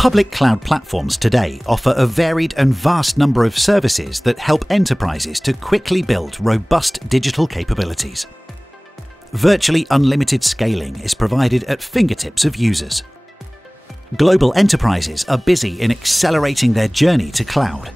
Public cloud platforms today offer a varied and vast number of services that help enterprises to quickly build robust digital capabilities. Virtually unlimited scaling is provided at fingertips of users. Global enterprises are busy in accelerating their journey to cloud.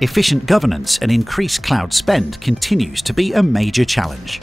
Efficient governance and increased cloud spend continues to be a major challenge.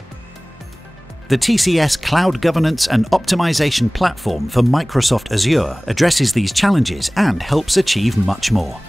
The TCS Cloud Governance and Optimization Platform for Microsoft Azure addresses these challenges and helps achieve much more.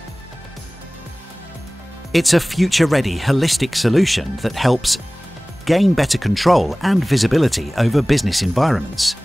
It's a future-ready holistic solution that helps gain better control and visibility over business environments,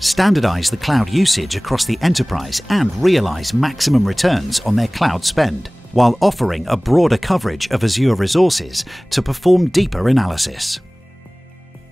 standardize the cloud usage across the enterprise and realize maximum returns on their cloud spend, while offering a broader coverage of Azure resources to perform deeper analysis.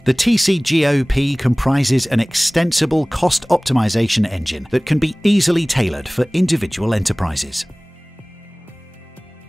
The TCGOP comprises an extensible cost optimization engine that can be easily tailored for individual enterprises.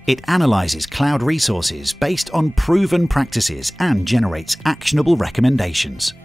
It analyzes cloud resources based on proven practices and generates actionable recommendations.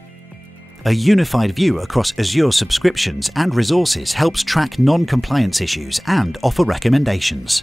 A unified view across Azure subscriptions and resources helps track non-compliance issues and offer recommendations.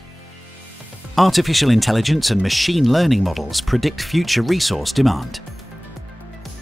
Artificial intelligence and machine learning models predict future resource demand.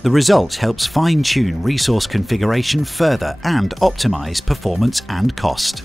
The result helps fine-tune resource configuration further and optimize performance and cost,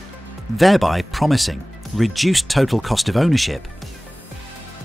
thereby promising reduced total cost of ownership,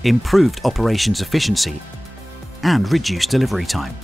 improved operations efficiency, and reduced delivery time.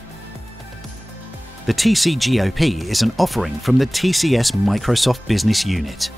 The TCGOP is an offering from the TCS Microsoft Business Unit.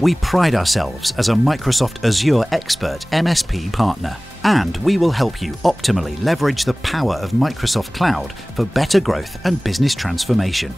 We pride ourselves as a Microsoft Azure Expert MSP partner, and we will help you optimally leverage the power of Microsoft Cloud for better growth and business transformation.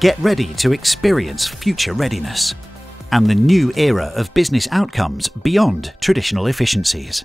Get ready to experience future readiness and the new era of business outcomes beyond traditional efficiencies.